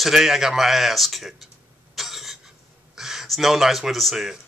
Today I got my ass kicked. it's no nice way to say it.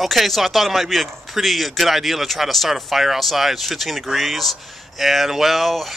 Okay, so I thought it might be a pretty good idea to try to start a fire outside. It's 15 degrees, and well,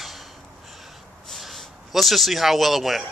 let's just see how well it went.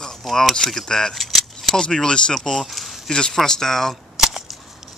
Oh boy, I always of that. It's supposed to be really simple. You just press down.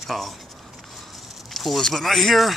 Oh, pull this button right here.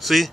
See?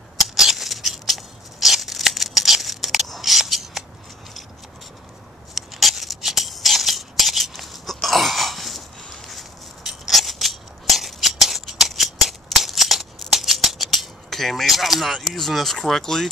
Okay, maybe I'm not using this correctly.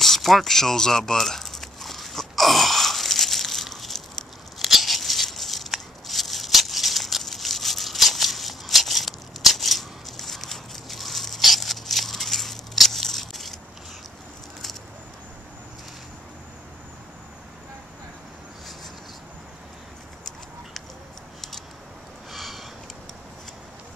Spark shows up, but...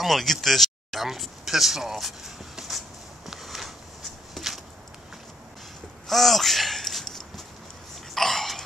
I'm gonna get this. I'm pissed off. Okay.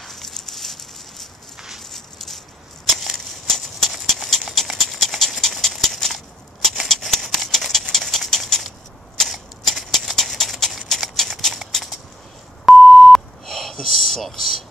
This sucks.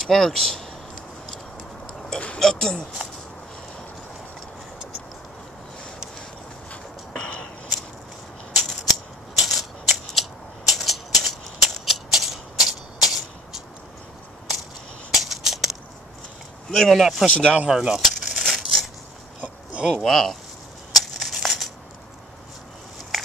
Sparks. Nothing. Maybe I'm not pressing down hard enough. Oh, oh wow.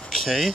Okay.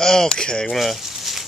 Okay, I'm gonna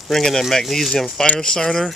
bring in a magnesium fire starter.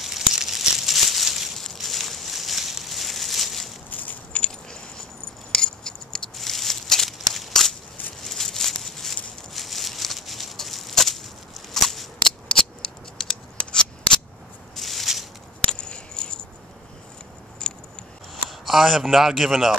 I have not given up.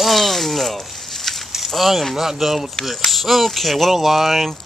Oh no. I am not done with this. Okay, went online.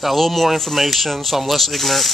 Got a little more information so I'm less ignorant.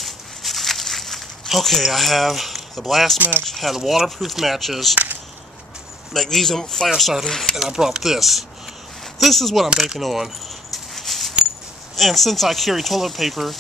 Okay, I have the blast match, had the waterproof matches, magnesium fire starter, and I brought this. This is what I'm baking on. And since I carry toilet paper,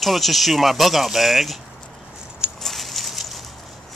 toilet tissue in my bug out bag,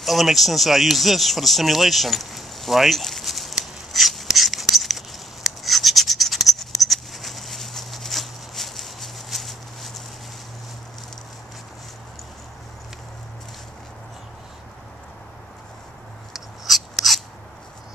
only makes sense that I use this for the simulation, right?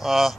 Uh,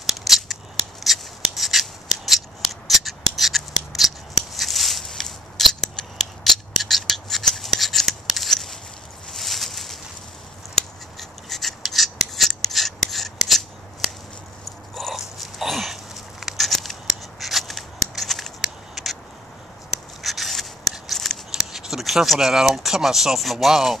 careful that I don't cut myself in the wild.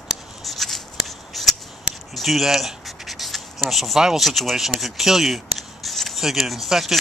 You do that in a survival situation, it could kill you. Could get infected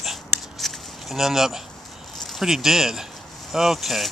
and end up pretty dead. Okay.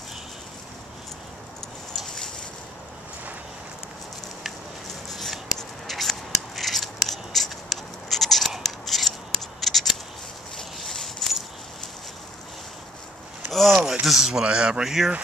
Alright, this is what I have right here.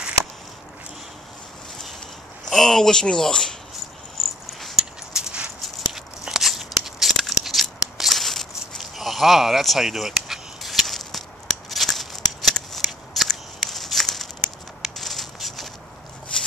Oh, wish me luck. Aha, that's how you do it.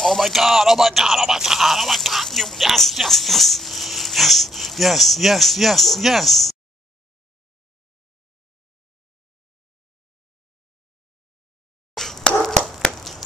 Oh my god, oh my god, oh my god, oh my god, you, yes, yes, yes, yes, yes, yes, yes, yes.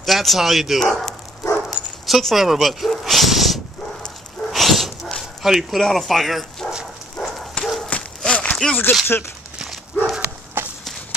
That's how you do it. Took forever, but how do you put out a fire? Uh, here's a good tip.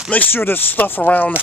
Make sure there's stuff around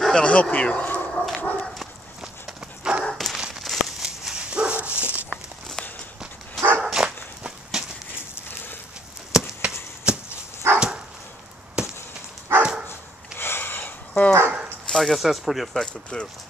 that'll help you. I guess that's pretty effective too.